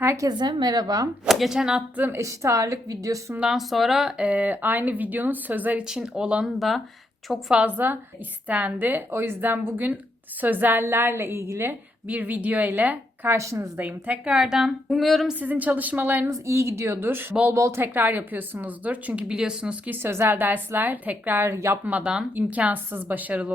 Herkese merhaba. Geçen attığım eşit ağırlık videosundan sonra e, aynı videonun sözel için olanı da çok fazla istendi. O yüzden bugün sözellerle ilgili bir video ile karşınızdayım tekrardan. Umuyorum sizin çalışmalarınız iyi gidiyordur. Bol bol tekrar yapıyorsunuzdur. Çünkü biliyorsunuz ki sözel dersler tekrar yapmadan imkansız başarılı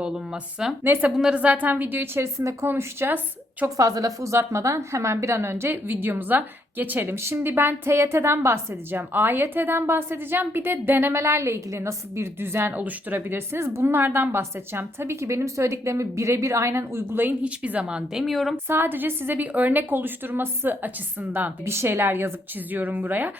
olunması. Neyse bunları zaten video içerisinde konuşacağız. Çok fazla lafı uzatmadan hemen bir an önce videomuza geçelim. Şimdi ben TYT'den bahsedeceğim, AYT'den bahsedeceğim. Bir de denemelerle ilgili nasıl bir düzen oluşturabilirsiniz bunlardan bahsedeceğim. Tabii ki benim söylediklerimi birebir aynen uygulayın hiçbir zaman demiyorum. Sadece size bir örnek oluşturması açısından bir şeyler yazıp çiziyorum buraya.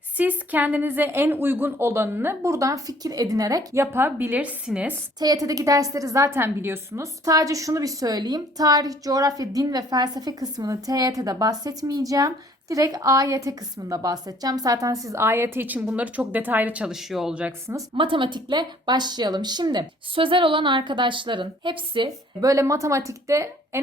Siz kendinize en uygun olanını buradan fikir edinerek yapabilirsiniz. TYT'deki dersleri zaten biliyorsunuz. Sadece şunu bir söyleyeyim. Tarih, coğrafya, din ve felsefe kısmını TYT'de bahsetmeyeceğim. Direkt AYT kısmında bahsedeceğim. Zaten siz AYT için bunları çok detaylı çalışıyor olacaksınız. Matematikle başlayalım. Şimdi sözel olan arkadaşların hepsi böyle matematikte en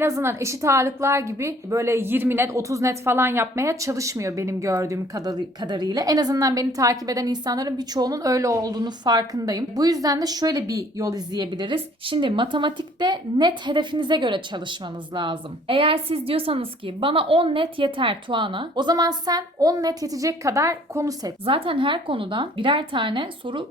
azından eşit ağırlıklar gibi böyle 20 net 30 net falan yapmaya çalışmıyor benim gördüğüm kadar- kadarıyla. En azından beni takip eden insanların birçoğunun öyle olduğunu farkındayım. Bu yüzden de şöyle bir yol izleyebiliriz. Şimdi matematikte net hedefinize göre çalışmanız lazım. Eğer siz diyorsanız ki bana 10 net yeter Tuana o zaman sen 10 net yetecek kadar konu seç. Zaten her konudan birer tane soru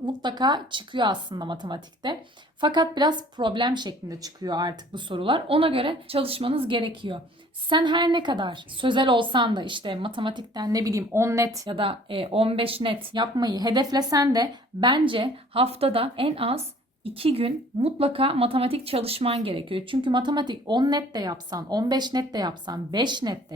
mutlaka çıkıyor aslında matematikte. Fakat biraz problem şeklinde çıkıyor artık bu sorular. Ona göre çalışmanız gerekiyor. Sen her ne kadar sözel olsan da işte matematikten ne bileyim 10 net ya da e, 15 net yapmayı hedeflesen de bence haftada en az 2 gün mutlaka matematik çalışman gerekiyor. Çünkü matematik 10 net de yapsan, 15 net de yapsan, 5 net de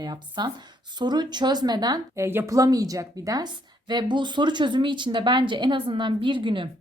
yapsan soru çözmeden e, yapılamayacak bir ders. Ve bu soru çözümü için de bence en azından bir günü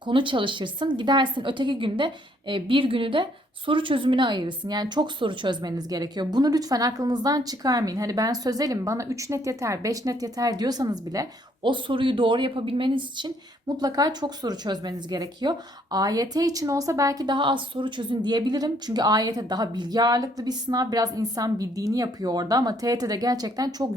konu çalışırsın. Gidersin öteki günde e, bir günü de soru çözümüne ayırırsın. Yani çok soru çözmeniz gerekiyor. Bunu lütfen aklınızdan çıkarmayın. Hani ben sözelim bana 3 net yeter 5 net yeter diyorsanız bile o soruyu doğru yapabilmeniz için mutlaka çok soru çözmeniz gerekiyor. AYT için olsa belki daha az soru çözün diyebilirim. Çünkü AYT daha bilgi ağırlıklı bir sınav. Biraz insan bildiğini yapıyor orada ama TYT'de gerçekten çok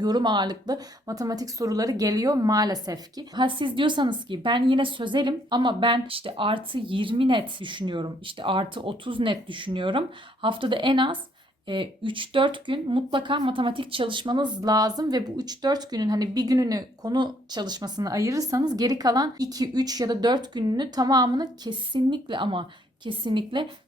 yorum ağırlıklı matematik soruları geliyor maalesef ki. Ha siz diyorsanız ki ben yine sözelim ama ben işte artı 20 net düşünüyorum. İşte artı 30 net düşünüyorum. Haftada en az e, 3-4 gün mutlaka matematik çalışmanız lazım ve bu 3-4 günün hani bir gününü konu çalışmasına ayırırsanız geri kalan 2-3 ya da 4 gününü tamamını kesinlikle ama kesinlikle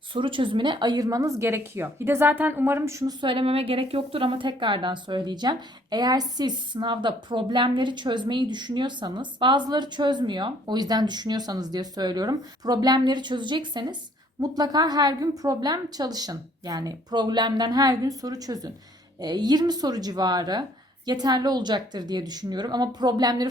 soru çözümüne ayırmanız gerekiyor. Bir de zaten umarım şunu söylememe gerek yoktur ama tekrardan söyleyeceğim. Eğer siz sınavda problemleri çözmeyi düşünüyorsanız bazıları çözmüyor. O yüzden düşünüyorsanız diye söylüyorum. Problemleri çözecekseniz mutlaka her gün problem çalışın. Yani problemden her gün soru çözün. E, 20 soru civarı yeterli olacaktır diye düşünüyorum. Ama problemleri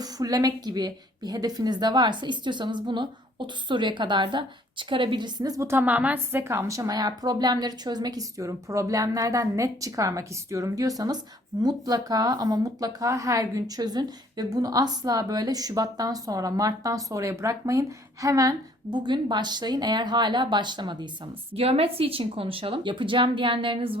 fulllemek gibi bir hedefiniz de varsa istiyorsanız bunu 30 soruya kadar da çıkarabilirsiniz. Bu tamamen size kalmış ama eğer problemleri çözmek istiyorum, problemlerden net çıkarmak istiyorum diyorsanız mutlaka ama mutlaka her gün çözün ve bunu asla böyle Şubat'tan sonra, Mart'tan sonraya bırakmayın. Hemen bugün başlayın eğer hala başlamadıysanız. Geometri için konuşalım. Yapacağım diyenleriniz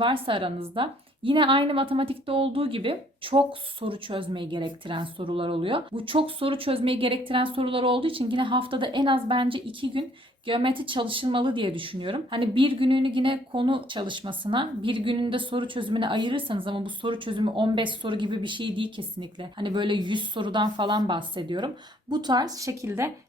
varsa aranızda Yine aynı matematikte olduğu gibi çok soru çözmeyi gerektiren sorular oluyor. Bu çok soru çözmeyi gerektiren sorular olduğu için yine haftada en az bence 2 gün geometri çalışılmalı diye düşünüyorum. Hani bir gününü yine konu çalışmasına, bir gününde soru çözümüne ayırırsanız ama bu soru çözümü 15 soru gibi bir şey değil kesinlikle. Hani böyle 100 sorudan falan bahsediyorum. Bu tarz şekilde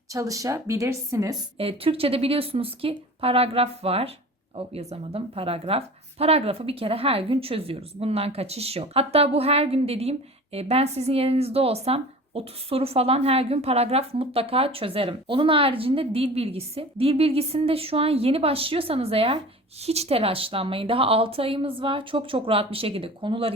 çalışabilirsiniz. E, Türkçe'de biliyorsunuz ki paragraf var. Oh, yazamadım paragraf. Paragrafı bir kere her gün çözüyoruz. Bundan kaçış yok. Hatta bu her gün dediğim e, ben sizin yerinizde olsam 30 soru falan her gün paragraf mutlaka çözerim. Onun haricinde dil bilgisi. Dil bilgisinde şu an yeni başlıyorsanız eğer hiç telaşlanmayın. Daha 6 ayımız var. Çok çok rahat bir şekilde konuları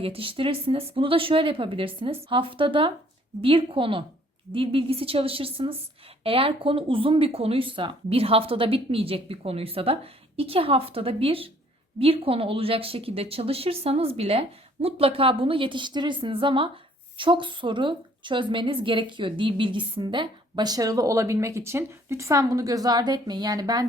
yetiştirirsiniz. Bunu da şöyle yapabilirsiniz. Haftada bir konu dil bilgisi çalışırsınız. Eğer konu uzun bir konuysa, bir haftada bitmeyecek bir konuysa da iki haftada bir bir konu olacak şekilde çalışırsanız bile mutlaka bunu yetiştirirsiniz ama çok soru çözmeniz gerekiyor dil bilgisinde başarılı olabilmek için. Lütfen bunu göz ardı etmeyin. Yani ben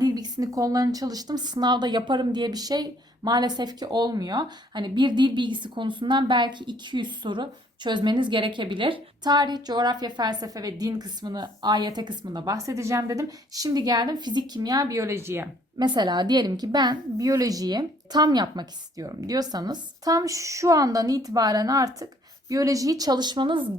dil bilgisini konularını çalıştım sınavda yaparım diye bir şey maalesef ki olmuyor. Hani bir dil bilgisi konusundan belki 200 soru çözmeniz gerekebilir. Tarih, coğrafya, felsefe ve din kısmını AYT kısmında bahsedeceğim dedim. Şimdi geldim fizik, kimya, biyolojiye. Mesela diyelim ki ben biyolojiyi tam yapmak istiyorum diyorsanız tam şu andan itibaren artık biyolojiyi çalışmanız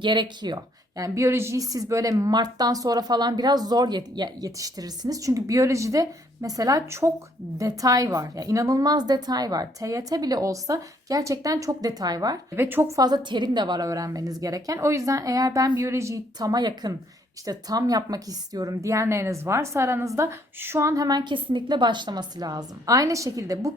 gerekiyor. Yani biyolojiyi siz böyle Mart'tan sonra falan biraz zor yet- yetiştirirsiniz. Çünkü biyolojide mesela çok detay var. Yani inanılmaz detay var. TYT bile olsa gerçekten çok detay var. Ve çok fazla terim de var öğrenmeniz gereken. O yüzden eğer ben biyolojiyi tama yakın işte tam yapmak istiyorum diyenleriniz varsa aranızda şu an hemen kesinlikle başlaması lazım. Aynı şekilde bu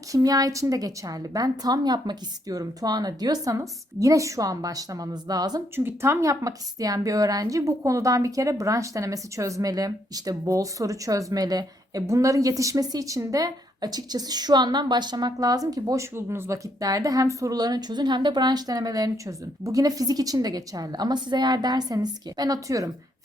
kimya için de geçerli. Ben tam yapmak istiyorum Tuana diyorsanız yine şu an başlamanız lazım. Çünkü tam yapmak isteyen bir öğrenci bu konudan bir kere branş denemesi çözmeli. işte bol soru çözmeli. E bunların yetişmesi için de açıkçası şu andan başlamak lazım ki boş bulduğunuz vakitlerde hem sorularını çözün hem de branş denemelerini çözün. Bu yine fizik için de geçerli. Ama siz eğer derseniz ki ben atıyorum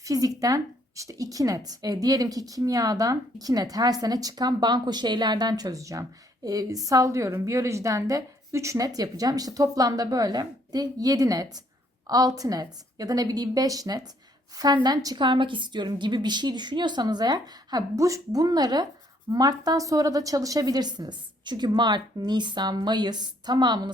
fizikten işte 2 net. E, diyelim ki kimyadan 2 net her sene çıkan banko şeylerden çözeceğim. E, sallıyorum biyolojiden de 3 net yapacağım. İşte toplamda böyle 7 net, 6 net ya da ne bileyim 5 net fenden çıkarmak istiyorum gibi bir şey düşünüyorsanız eğer ha bu bunları Mart'tan sonra da çalışabilirsiniz. Çünkü Mart, Nisan, Mayıs tamamını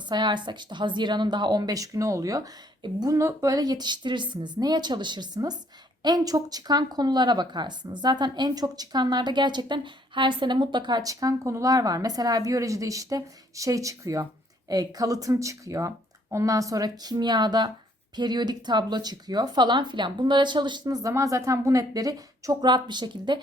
sayarsak işte Haziran'ın daha 15 günü oluyor. E bunu böyle yetiştirirsiniz. Neye çalışırsınız? En çok çıkan konulara bakarsınız. Zaten en çok çıkanlarda gerçekten her sene mutlaka çıkan konular var. Mesela biyolojide işte şey çıkıyor. E, kalıtım çıkıyor. Ondan sonra kimyada periyodik tablo çıkıyor falan filan. Bunlara çalıştığınız zaman zaten bu netleri çok rahat bir şekilde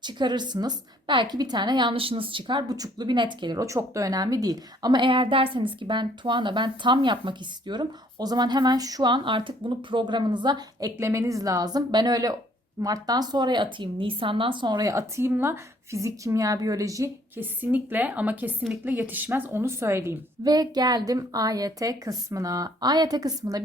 çıkarırsınız. Belki bir tane yanlışınız çıkar. Buçuklu bir net gelir. O çok da önemli değil. Ama eğer derseniz ki ben Tuana ben tam yapmak istiyorum. O zaman hemen şu an artık bunu programınıza eklemeniz lazım. Ben öyle Mart'tan sonraya atayım, Nisan'dan sonraya atayımla fizik, kimya, biyoloji kesinlikle ama kesinlikle yetişmez onu söyleyeyim. Ve geldim AYT kısmına. AYT kısmında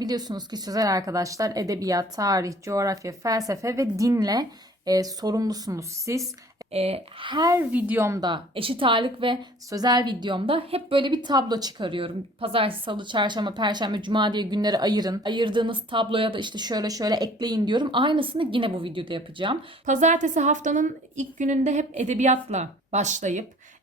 biliyorsunuz ki sözel arkadaşlar edebiyat, tarih, coğrafya, felsefe ve dinle e, sorumlusunuz siz. E, her videomda eşit ağırlık ve sözel videomda hep böyle bir tablo çıkarıyorum. Pazartesi, salı, çarşamba, perşembe, cuma diye günleri ayırın. Ayırdığınız tabloya da işte şöyle şöyle ekleyin diyorum. Aynısını yine bu videoda yapacağım. Pazartesi haftanın ilk gününde hep edebiyatla başlayıp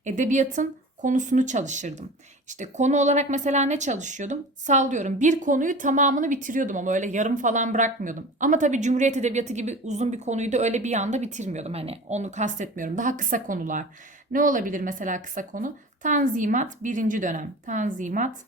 edebiyatın konusunu çalışırdım. İşte konu olarak mesela ne çalışıyordum? Sallıyorum. Bir konuyu tamamını bitiriyordum ama öyle yarım falan bırakmıyordum. Ama tabii Cumhuriyet Edebiyatı gibi uzun bir konuyu da öyle bir anda bitirmiyordum. Hani onu kastetmiyorum. Daha kısa konular. Ne olabilir mesela kısa konu? Tanzimat birinci dönem. Tanzimat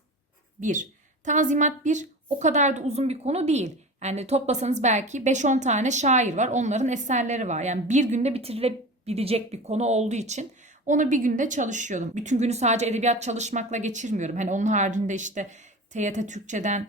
1. Tanzimat 1 o kadar da uzun bir konu değil. Yani toplasanız belki 5-10 tane şair var. Onların eserleri var. Yani bir günde bitirilebilecek bir konu olduğu için onu bir günde çalışıyordum. Bütün günü sadece edebiyat çalışmakla geçirmiyorum. Hani onun haricinde işte TYT Türkçeden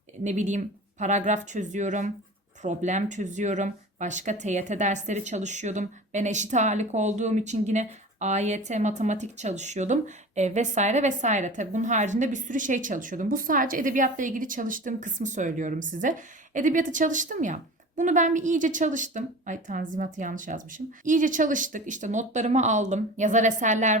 ne bileyim paragraf çözüyorum, problem çözüyorum. Başka TYT dersleri çalışıyordum. Ben eşit ağırlık olduğum için yine AYT matematik çalışıyordum e, vesaire vesaire. Tabii bunun haricinde bir sürü şey çalışıyordum. Bu sadece edebiyatla ilgili çalıştığım kısmı söylüyorum size. Edebiyatı çalıştım ya. Bunu ben bir iyice çalıştım. Ay tanzimatı yanlış yazmışım. İyice çalıştık. İşte notlarımı aldım. Yazar eserler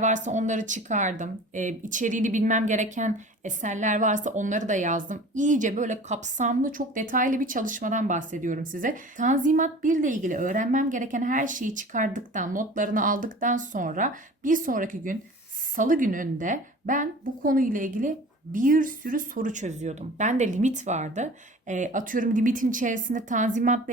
varsa onları çıkardım. Ee, içeriğini bilmem gereken eserler varsa onları da yazdım. İyice böyle kapsamlı, çok detaylı bir çalışmadan bahsediyorum size. Tanzimat 1 ile ilgili öğrenmem gereken her şeyi çıkardıktan, notlarını aldıktan sonra bir sonraki gün salı gününde ben bu konuyla ilgili bir sürü soru çözüyordum. Ben de limit vardı. E, atıyorum limitin içerisinde tanzimatla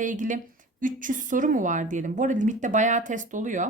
ilgili 300 soru mu var diyelim. Bu arada limitte bayağı test oluyor.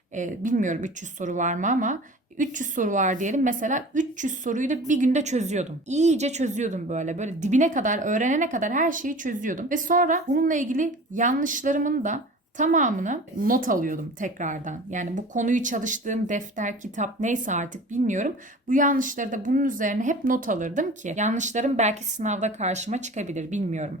E, bilmiyorum 300 soru var mı ama 300 soru var diyelim. Mesela 300 soruyu da bir günde çözüyordum. İyice çözüyordum böyle. Böyle dibine kadar, öğrenene kadar her şeyi çözüyordum. Ve sonra bununla ilgili yanlışlarımın da tamamını not alıyordum tekrardan. Yani bu konuyu çalıştığım defter, kitap neyse artık bilmiyorum. Bu yanlışları da bunun üzerine hep not alırdım ki yanlışlarım belki sınavda karşıma çıkabilir bilmiyorum.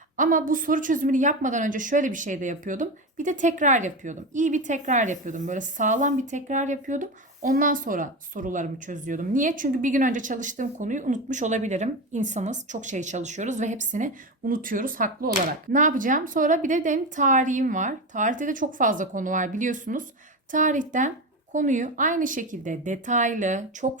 Ama bu soru çözümünü yapmadan önce şöyle bir şey de yapıyordum. Bir de tekrar yapıyordum. İyi bir tekrar yapıyordum. Böyle sağlam bir tekrar yapıyordum. Ondan sonra sorularımı çözüyordum. Niye? Çünkü bir gün önce çalıştığım konuyu unutmuş olabilirim. İnsanız çok şey çalışıyoruz ve hepsini unutuyoruz haklı olarak. Ne yapacağım? Sonra bir de benim tarihim var. Tarihte de çok fazla konu var biliyorsunuz. Tarihten konuyu aynı şekilde detaylı, çok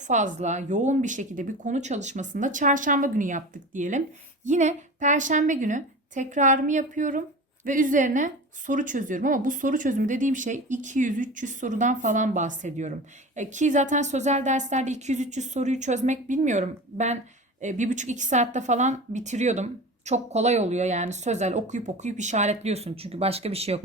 fazla, yoğun bir şekilde bir konu çalışmasında çarşamba günü yaptık diyelim. Yine perşembe günü tekrarımı yapıyorum ve üzerine soru çözüyorum. Ama bu soru çözümü dediğim şey 200-300 sorudan falan bahsediyorum. E, Ki zaten sözel derslerde 200-300 soruyu çözmek bilmiyorum. Ben e, bir buçuk iki saatte falan bitiriyordum. Çok kolay oluyor yani sözel okuyup okuyup işaretliyorsun. Çünkü başka bir şey yok.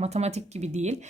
Matematik gibi değil.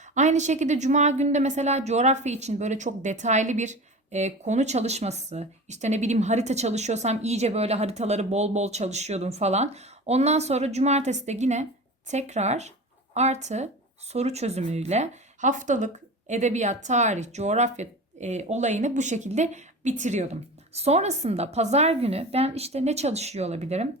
Aynı şekilde cuma günde mesela coğrafya için böyle çok detaylı bir e, konu çalışması, işte ne bileyim harita çalışıyorsam iyice böyle haritaları bol bol çalışıyordum falan. Ondan sonra cumartesi de yine tekrar artı soru çözümüyle haftalık edebiyat, tarih, coğrafya e, olayını bu şekilde bitiriyordum. Sonrasında pazar günü ben işte ne çalışıyor olabilirim?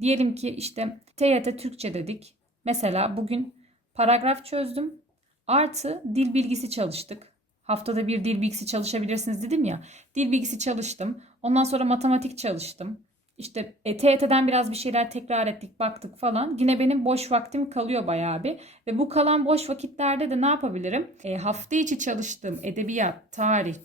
Diyelim ki işte TYT Türkçe dedik. Mesela bugün paragraf çözdüm. Artı dil bilgisi çalıştık. Haftada bir dil bilgisi çalışabilirsiniz dedim ya. Dil bilgisi çalıştım. Ondan sonra matematik çalıştım. İşte e, TYT'den biraz bir şeyler tekrar ettik, baktık falan. Yine benim boş vaktim kalıyor bayağı bir. Ve bu kalan boş vakitlerde de ne yapabilirim? E, hafta içi çalıştığım edebiyat, tarih,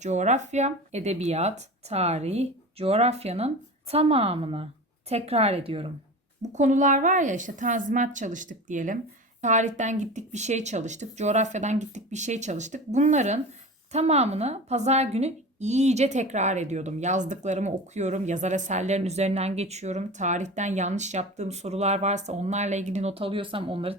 coğrafya, edebiyat, tarih, coğrafyanın tamamını tekrar ediyorum. Bu konular var ya işte tanzimat çalıştık diyelim. Tarihten gittik bir şey çalıştık. Coğrafyadan gittik bir şey çalıştık. Bunların tamamını pazar günü iyice tekrar ediyordum. Yazdıklarımı okuyorum, yazar eserlerin üzerinden geçiyorum. Tarihten yanlış yaptığım sorular varsa onlarla ilgili not alıyorsam onları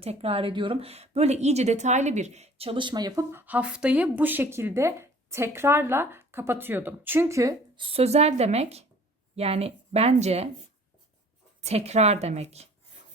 tekrar ediyorum. Böyle iyice detaylı bir çalışma yapıp haftayı bu şekilde tekrarla kapatıyordum. Çünkü sözel demek yani bence tekrar demek.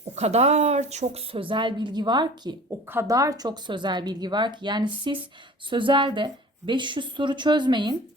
O kadar çok sözel bilgi var ki, o kadar çok sözel bilgi var ki yani siz sözelde 500 soru çözmeyin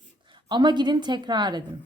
ama gidin tekrar edin.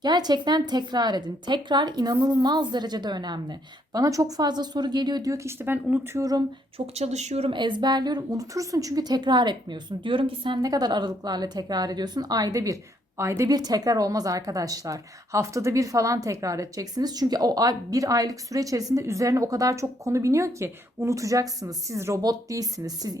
Gerçekten tekrar edin. Tekrar inanılmaz derecede önemli. Bana çok fazla soru geliyor diyor ki işte ben unutuyorum, çok çalışıyorum, ezberliyorum. Unutursun çünkü tekrar etmiyorsun. Diyorum ki sen ne kadar aralıklarla tekrar ediyorsun? Ayda bir. Ayda bir tekrar olmaz arkadaşlar. Haftada bir falan tekrar edeceksiniz. Çünkü o ay, bir aylık süre içerisinde üzerine o kadar çok konu biniyor ki unutacaksınız. Siz robot değilsiniz. Siz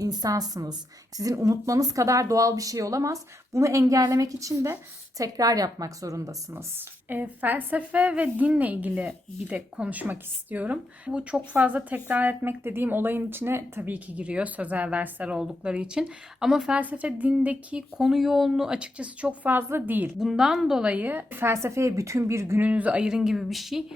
insansınız. Sizin unutmanız kadar doğal bir şey olamaz. Bunu engellemek için de tekrar yapmak zorundasınız. E, felsefe ve dinle ilgili bir de konuşmak istiyorum. Bu çok fazla tekrar etmek dediğim olayın içine tabii ki giriyor sözel dersler oldukları için. Ama felsefe dindeki konu yoğunluğu açıkçası çok fazla değil. Bundan dolayı felsefeye bütün bir gününüzü ayırın gibi bir şey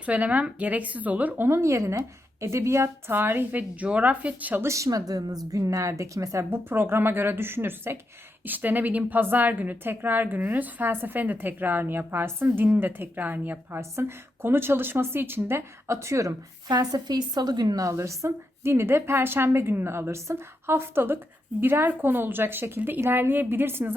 söylemem gereksiz olur. Onun yerine edebiyat, tarih ve coğrafya çalışmadığınız günlerdeki mesela bu programa göre düşünürsek işte ne bileyim pazar günü tekrar gününüz felsefenin de tekrarını yaparsın, dinin de tekrarını yaparsın. Konu çalışması için de atıyorum felsefeyi salı gününe alırsın, dini de perşembe gününe alırsın. Haftalık birer konu olacak şekilde ilerleyebilirsiniz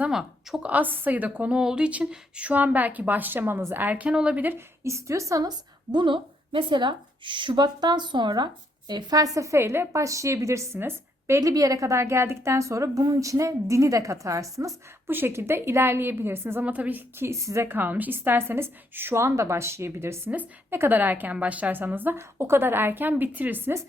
ama çok az sayıda konu olduğu için şu an belki başlamanız erken olabilir. İstiyorsanız bunu mesela Şubat'tan sonra e, felsefeyle başlayabilirsiniz. Belli bir yere kadar geldikten sonra bunun içine dini de katarsınız. Bu şekilde ilerleyebilirsiniz ama tabii ki size kalmış. İsterseniz şu anda başlayabilirsiniz. Ne kadar erken başlarsanız da o kadar erken bitirirsiniz.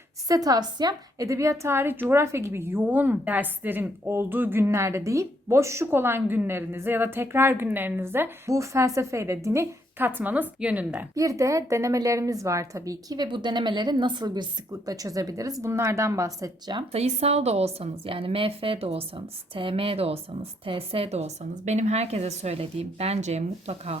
Size tavsiyem edebiyat, tarih, coğrafya gibi yoğun derslerin olduğu günlerde değil, boşluk olan günlerinizde ya da tekrar günlerinizde bu felsefeyle dini katmanız yönünde. Bir de denemelerimiz var tabii ki ve bu denemeleri nasıl bir sıklıkla çözebiliriz? Bunlardan bahsedeceğim. Sayısal da olsanız yani MF de olsanız, TM de olsanız, TS de olsanız benim herkese söylediğim bence mutlaka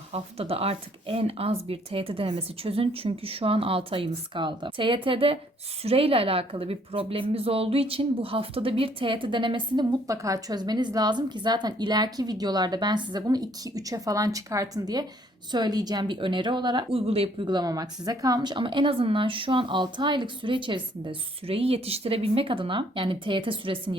haftada artık en az bir TYT denemesi çözün çünkü şu an 6 ayımız kaldı. TYT'de süreyle alakalı bir problemimiz olduğu için bu haftada bir TYT denemesini mutlaka çözmeniz lazım ki zaten ileriki videolarda ben size bunu 2-3'e falan çıkartın diye söyleyeceğim bir öneri olarak uygulayıp uygulamamak size kalmış ama en azından şu an 6 aylık süre içerisinde süreyi yetiştirebilmek adına yani TYT süresini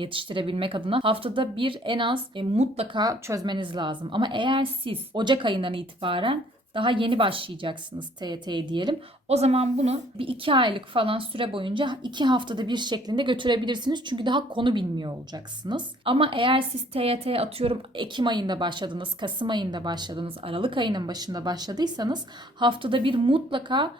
yetiştirebilmek adına haftada bir en az e, mutlaka çözmeniz lazım. Ama eğer siz Ocak ayından itibaren daha yeni başlayacaksınız TYT'ye diyelim. O zaman bunu bir iki aylık falan süre boyunca iki haftada bir şeklinde götürebilirsiniz. Çünkü daha konu bilmiyor olacaksınız. Ama eğer siz TYT'ye atıyorum Ekim ayında başladınız, Kasım ayında başladınız, Aralık ayının başında başladıysanız haftada bir mutlaka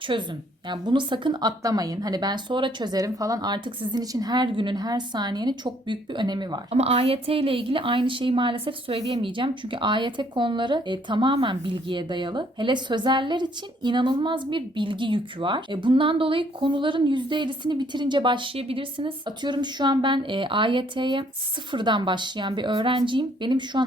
çözün. Yani bunu sakın atlamayın. Hani ben sonra çözerim falan artık sizin için her günün her saniyenin çok büyük bir önemi var. Ama AYT ile ilgili aynı şeyi maalesef söyleyemeyeceğim. Çünkü AYT konuları e, tamamen bilgiye dayalı. Hele sözeller için inanılmaz bir bilgi yükü var. E, bundan dolayı konuların %50'sini bitirince başlayabilirsiniz. Atıyorum şu an ben e, AYT'ye sıfırdan başlayan bir öğrenciyim. Benim şu an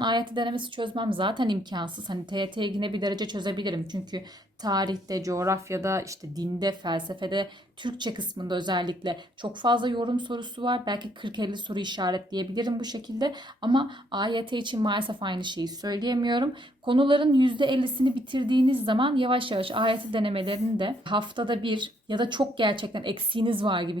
AYT denemesi çözmem zaten imkansız. Hani TYT'ye yine bir derece çözebilirim. Çünkü tarihte, coğrafyada, işte dinde, felsefede, Türkçe kısmında özellikle çok fazla yorum sorusu var. Belki 40-50 soru işaretleyebilirim bu şekilde. Ama AYT için maalesef aynı şeyi söyleyemiyorum. Konuların %50'sini bitirdiğiniz zaman yavaş yavaş AYT denemelerini de haftada bir ya da çok gerçekten eksiğiniz var gibi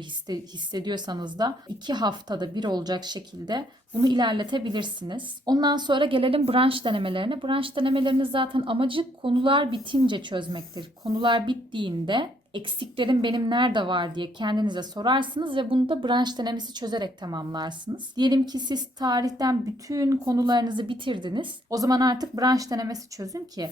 hisse- hissediyorsanız da iki haftada bir olacak şekilde bunu ilerletebilirsiniz. Ondan sonra gelelim branş denemelerine. Branş denemelerinin zaten amacı konular bitince çözmektir. Konular bittiğinde eksiklerim benim nerede var diye kendinize sorarsınız ve bunu da branş denemesi çözerek tamamlarsınız. Diyelim ki siz tarihten bütün konularınızı bitirdiniz. O zaman artık branş denemesi çözün ki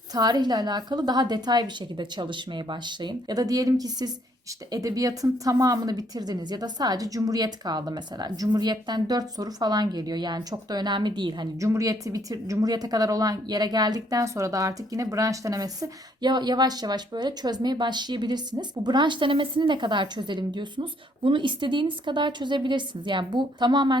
tarihle alakalı daha detay bir şekilde çalışmaya başlayın. Ya da diyelim ki siz işte edebiyatın tamamını bitirdiniz ya da sadece Cumhuriyet kaldı mesela. Cumhuriyet'ten 4 soru falan geliyor. Yani çok da önemli değil. Hani Cumhuriyeti bitir Cumhuriyete kadar olan yere geldikten sonra da artık yine branş denemesi ya- yavaş yavaş böyle çözmeye başlayabilirsiniz. Bu branş denemesini ne kadar çözelim diyorsunuz. Bunu istediğiniz kadar çözebilirsiniz. Yani bu tamamen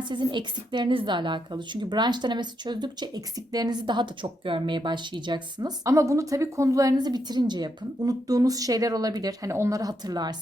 sizin eksiklerinizle alakalı. Çünkü branş denemesi çözdükçe eksiklerinizi daha da çok görmeye başlayacaksınız. Ama bunu tabii konularınızı bitirince yapın. Unuttuğunuz şeyler olabilir. Hani onları hatırlarsınız.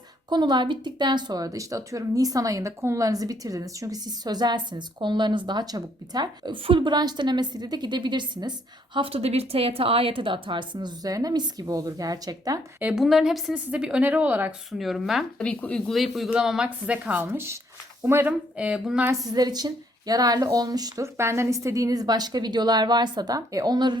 Konular bittikten sonra da işte atıyorum Nisan ayında konularınızı bitirdiniz. Çünkü siz sözelsiniz. Konularınız daha çabuk biter. Full branş denemesiyle de gidebilirsiniz. Haftada bir TYT, AYT de atarsınız üzerine. Mis gibi olur gerçekten. E, Bunların hepsini size bir öneri olarak sunuyorum ben. Tabii ki uygulayıp uygulamamak size kalmış. Umarım e, bunlar sizler için yararlı olmuştur. Benden istediğiniz başka videolar varsa da e, onları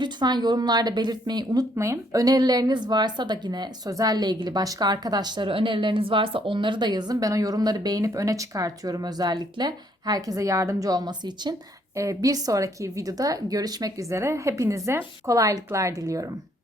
lütfen yorumlarda belirtmeyi unutmayın. Önerileriniz varsa da yine sözelle ilgili başka arkadaşlara önerileriniz varsa onları da yazın. Ben o yorumları beğenip öne çıkartıyorum özellikle. Herkese yardımcı olması için. E, bir sonraki videoda görüşmek üzere. Hepinize kolaylıklar diliyorum.